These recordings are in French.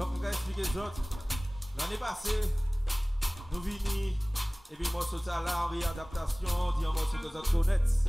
Donc, on va expliquer les autres. L'année passée, nous venons, et puis moi, c'est en réadaptation, dit un morceau que vous autres connaissez.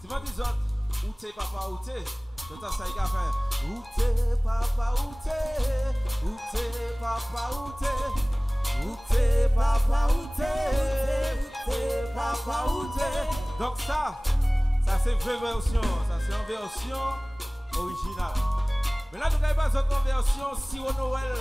Tu vas dire où t'es papa, où t'es? C'est ça, ça y a fait. Où t'es papa, où t'es? Où t'es papa, où t'es? Où t'es papa, où t'es? Où t'es papa, où t'es? Donc ça, ça c'est vraie version, ça c'est une version originale. Mais là, nous n'avons pas une version si au Noël.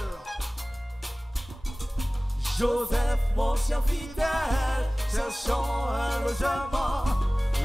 Joseph, mon chien fidèle, cherchons un logement.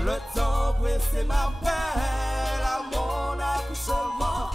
Le temps pressé m'appelle à mon accouchement.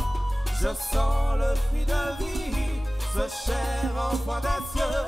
Je sens le fruit de vie, ce cher enfant des cieux,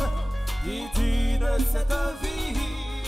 qui d'une cette vie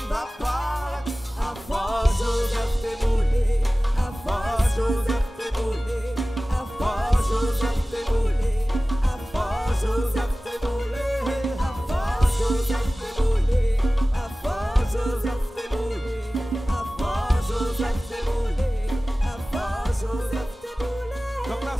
va pas avant Joseph déboulé,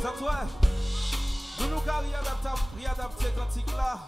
Donc là, ça toi, nous nous réadapter, réadapter cantique là,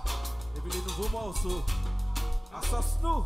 et puis les nouveaux morceaux, à sauce nous.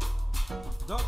Donc,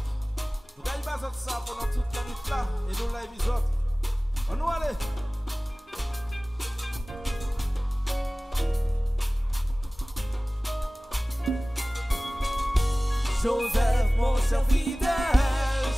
nous gagnons pas ça pendant toute la là, et nous là, les autres. On nous allez. Joseph, mon cher fidèle,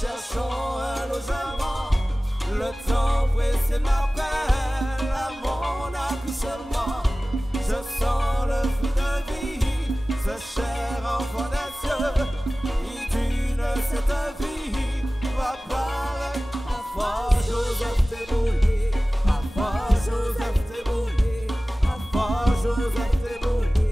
cherchons un logement. Le temps pressé m'appelle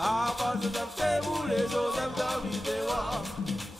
À Avant de faire rouler, Joseph David Dewa.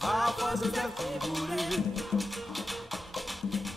Avant de faire rouler.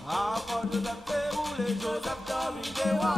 Avant de faire rouler, Joseph David Dewa.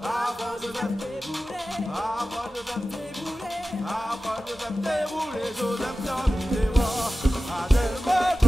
Avant de faire rouler. Avant de faire rouler. Avant de faire rouler, Joseph David Dewa. Adelbert.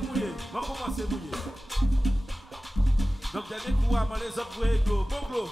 commencer mouiller. On commencer. Donc, dernier coup, les autres, vous glo, bon glo.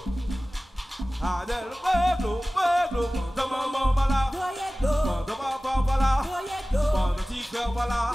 Adèle, glo, maman, voilà. Pendant papa, voilà. Petit cœur, voilà.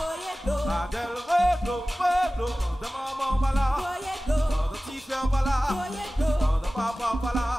Adèle, glo, maman, voilà. Pendant petit cœur, voilà. Pendant papa, voilà.